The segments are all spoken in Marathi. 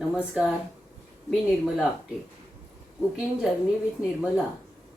नमस्कार मी Nirmala Apte. Cooking journey with Nirmala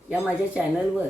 या माझ्या चॅनलवर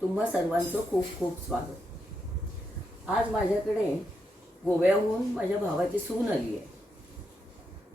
तुम्हा सर्वांचं खूप खूप स्वागत. आज माझ्याकडे गोव्याहून माझ्या भावाची सून आली आहे.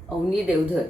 अवनी देवधर.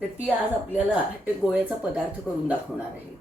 तर ती आज आपल्याला एक गोव्याचा पदार्थ करून दाखवणार आहे.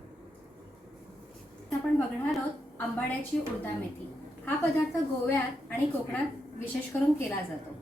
आपण बघणार आहोत आंबाड्याची उडदा मेथी. हा पदार्थ गोव्यात आणि कोकणात विशेष करून केला जातो.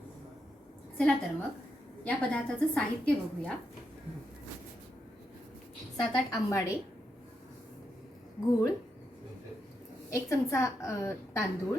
चला तर मग या पदार्थाचं साहित्य बघूया. सात आठ आंबाडे गूळ एक चमचा तांदूळ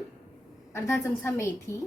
अर्धा चमचा मेथी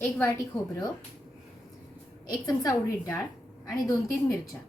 एक वाटी खोबरं एक चमचा उडीद डाळ आणि दोन तीन मिरच्या.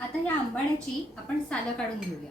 आता या आंबाड्याची आपण सालं काढून घेऊया.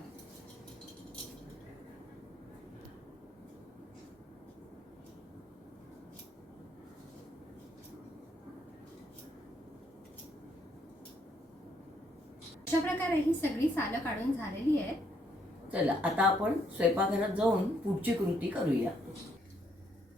अशा प्रकारे ही सगळी सालं काढून झालेली आहेत. चला आता आपण स्वयंपाकघरात जाऊन पुढची कृती करूया.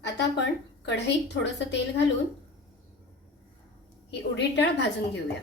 आता आपण कढईत थोडंसं तेल घालून ही उडीद डाळ भाजून घेऊया.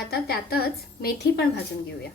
आता त्यातच मेथी पण भाजून घेऊया.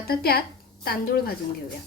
आता त्यात तांदूळ भाजून घेऊया.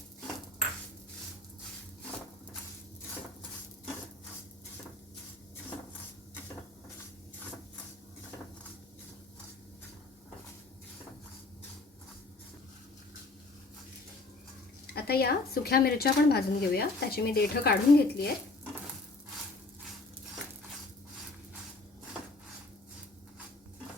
आता या सुख्या मिरच्या पण भाजून घेऊया. त्याची मी देठं काढून घेतली आहे.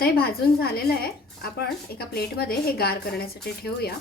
आता हे भाजून झालेलं आहे. आपण एका प्लेटमध्ये हे गार करण्यासाठी ठेवूया.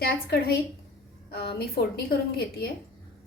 त्याच कढईत मी फोडणी करून घेते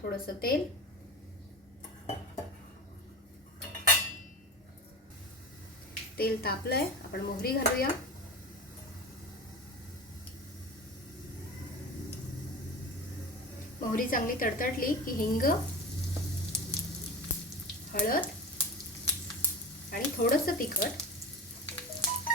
थोडंसं तेल. तेल तापलंय. आपण मोहरी घालूया. मोहरी चांगली तडतडली की हिंग हळद आणि थोडंसं तिखट.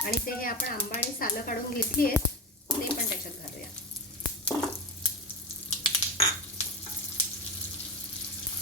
आणि ते हे आपण आंबा आणि सालं काढून घेतली आहेत ते पण त्याच्यात घालूया.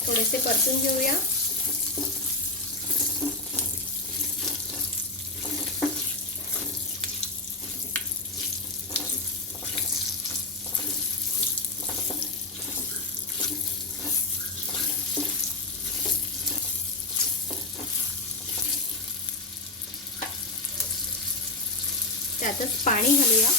थोडेसे परतून घेऊया. त्यातच पाणी घालूया.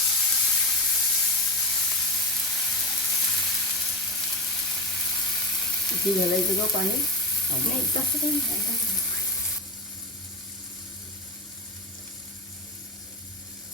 किती घालायचं का पाणी? नाही तसं काही.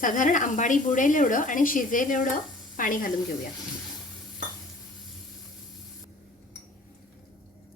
साधारण आंबाडी बुडेल एवढं आणि शिजेल एवढं पाणी घालून घेऊया.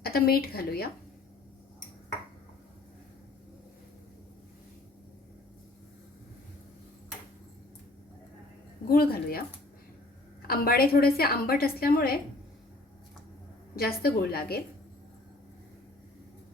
आता मीठ घालूया. गूळ घालूया. आंबाडे थोडेसे आंबट असल्यामुळे जास्त गूळ लागेल.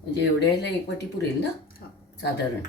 म्हणजे एवढ्याला एक वाटी पुरेल ना. साधारण.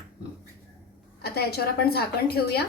आता याच्यावर आपण झाकण ठेवूया.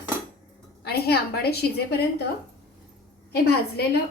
आणि हे आंबाडे शिजेपर्यंत हे भाजलेलं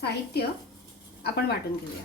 साहित्य आपण वाटून घेऊया.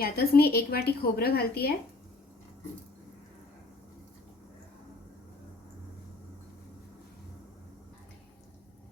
यातच मी एक वाटी खोबरं घालती आहे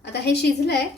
आता हे शिजलं आहे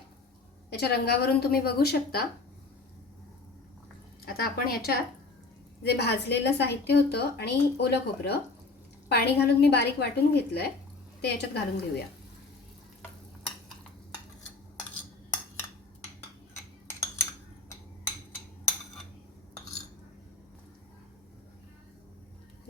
याच्या रंगावरून तुम्ही बघू शकता. आता आपण याच्यात जे भाजलेलं साहित्य होतं आणि ओलं खोबरं पाणी घालून मी बारीक वाटून घेतलं आहे ते याच्यात घालून घेऊया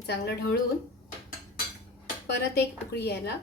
चांगलं ढवळून परत एक उकळी यायला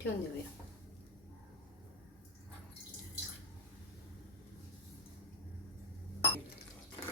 ठेवून देऊया.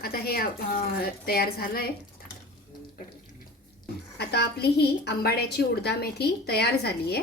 आता हे तयार झालं आहे आता आपली ही आंबाड्याची उडदा मेथी तयार झाली आहे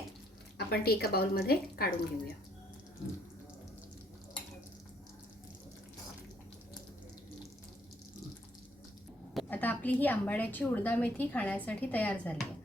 आपण ती एका बाउलमध्ये काढून घेऊया. आता आपली ही आंबाड्याची उडदा मेथी खाण्यासाठी तयार झाली आहे.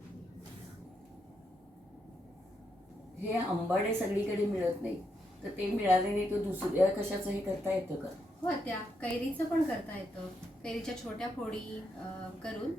हे आंबाडे सगळीकडे मिळत नाही. तर ते मिळाले नाही तर दुसऱ्या कशाचं हे करता येतं का? हो त्या कैरीचं पण करता येतं. कैरीच्या छोट्या फोडी अं, करून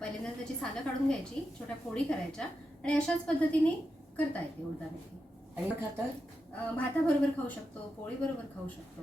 पहिल्यांदा त्याची सालं काढून घ्यायची छोट्या फोडी करायच्या आणि अशाच पद्धतीने करता येते उडदा मेथी. आणि खातात? अं, भाताबरोबर खाऊ शकतो पोळीबरोबर खाऊ शकतो.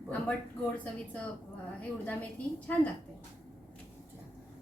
बरं. आंबट गोड चवीचं अं, हे उडदा मेथी छान लागते.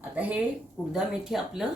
आता हे उडदा मेथी आपलं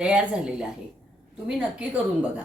तयार झालेलं आहे. तुम्ही नक्की करून बघा.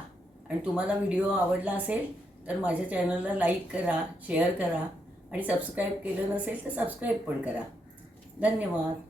आणि तुम्हाला व्हिडिओ आवडला असेल तर माझ्या चॅनलला लाईक करा शेअर करा आणि सबस्क्राईब केलं नसेल तर सबस्क्राईब पण करा. धन्यवाद.